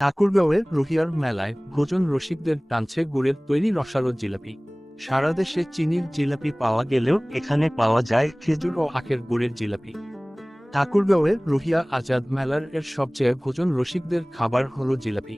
ঠাকুরগাঁওয়ের রুহিয়ার মেলায় ভোজন রসিকদের টানছে গুড়ের তৈরি রসালো জিলাপি। সারা দেশে চিনির জিলাপি পাওয়া গেলেও এখানে পাওয়া যায় খেজুর ও আখের গুড়ের জিলাপি। ঠাকুরগাঁওয়ের রুহিয়া আজাদ মেলার এর সবচেয়ে ভোজন রসিকদের খাবার হলো জিলাপি।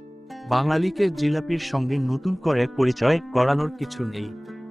বাঙালিকে জিলাপির সঙ্গে নতুন করে পরিচয় করানোর কিছু নেই।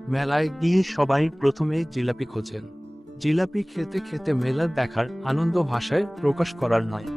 মেলায় গিয়ে সবাই প্রথমেই জিলাপি খোঁজেন। জিলাপি খেতে খেতে মেলা দেখার আনন্দ ভাষায় প্রকাশ করার নয়।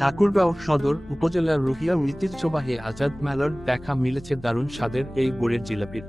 ঠাকুরগাঁও সদর উপজেলার রুহিয়া ঐতিহ্যবাহী আজাদ মেলার দেখা মিলেছে দারুণ স্বাদের এই গুড়ের জিলাপির।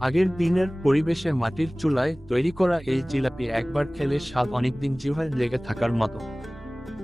আগের দিনের পরিবেশে মাটির চুলায় তৈরি করা এই জিলাপি একবার খেলে স্বাদ অনেকদিন জিহায় লেগে থাকার মতো।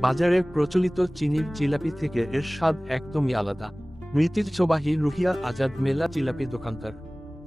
বাজারে প্রচলিত চিনির জিলাপি থেকে এর স্বাদ একদমই আলাদা। ঐতিহ্যবাহী রুহিয়া আজাদ মেলা জিলাপি দোকানদার।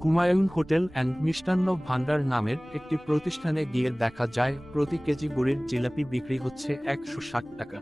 কুমায়ুন হোটেল অ্যান্ড মিষ্টান্ন ভান্ডার নামের একটি প্রতিষ্ঠানে গিয়ে দেখা যায়, প্রতি কেজি গুড়ের জিলাপি বিক্রি হচ্ছে একশো ষাট টাকা।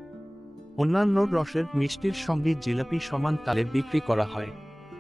অন্যান্য রসের মিষ্টির সঙ্গে জিলাপি সমান তালে বিক্রি করা হয়।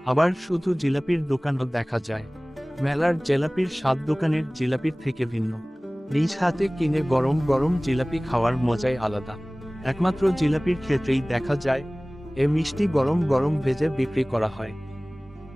আবার শুধু জিলাপির দোকানও দেখা যায়। মেলার জেলাপির স্বাদ দোকানের জিলাপির থেকে ভিন্ন। নিজ হাতে কিনে গরম গরম জিলাপি খাওয়ার মজাই আলাদা। একমাত্র জিলাপির ক্ষেত্রেই দেখা যায়, এ মিষ্টি গরম গরম ভেজে বিক্রি করা হয়।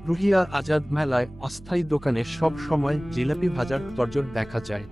রুহিয়া আজাদ মেলায় অস্থায়ী দোকানে সব সময় জিলাপি ভাজার তরজর দেখা যায়।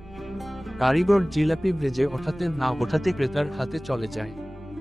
কারিগর জিলাপি ভেজে ওঠাতে না ওঠাতে ক্রেতার হাতে চলে যায়।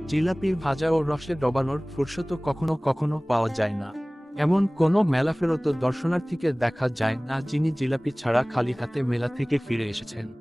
জিলাপি ভাজা ও রসে ডবানোর ফুরসত কখনো কখনো পাওয়া যায় না। এমন কোনো মেলা ফেরত দর্শনার্থীকে দেখা যায় না যিনি জিলাপি ছাড়া খালি হাতে মেলা থেকে ফিরে এসেছেন।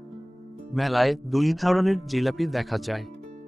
মেলায় দুই ধরনের জিলাপি দেখা যায়।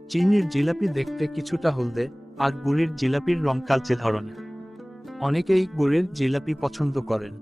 চিনির জিলাপি দেখতে কিছুটা হলদে আর গুড়ের জিলাপির রং কালচে ধরনের। অনেকেই গুড়ের জিলাপি পছন্দ করেন।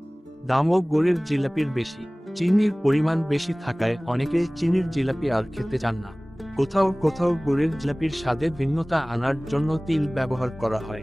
দামও গুড়ের জিলাপির বেশি। চিনির পরিমাণ বেশি থাকায় অনেকেই চিনির জিলাপি আর খেতে চান না। কোথাও কোথাও গুড়ের জিলাপির স্বাদে ভিন্নতা আনার জন্য তিল ব্যবহার করা হয়।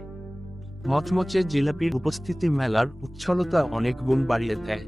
মচমচে জিলাপির উপস্থিতি মেলার উচ্ছলতা অনেক গুণ বাড়িয়ে দেয়।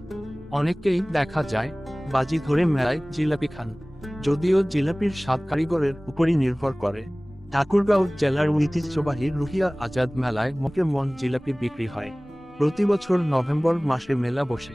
অনেকেই দেখা যায়, বাজি ধরে মেলায় জিলাপি খান, যদিও জিলাপির স্বাদ কারিগরের উপরই নির্ভর করে। ঠাকুরগাঁও জেলার ঐতিহ্যবাহী রুহিয়া আজাদ মেলায় মুখে মন জিলাপি বিক্রি হয়। প্রতি বছর নভেম্বর মাসে মেলা বসে।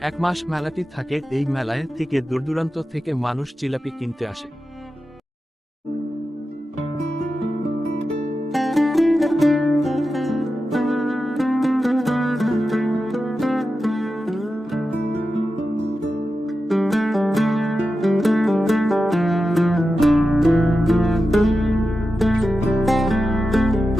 এক মাস মেলাটি থাকে, এই মেলায় থেকে দূর দূরান্ত থেকে মানুষ জিলাপি কিনতে আসে।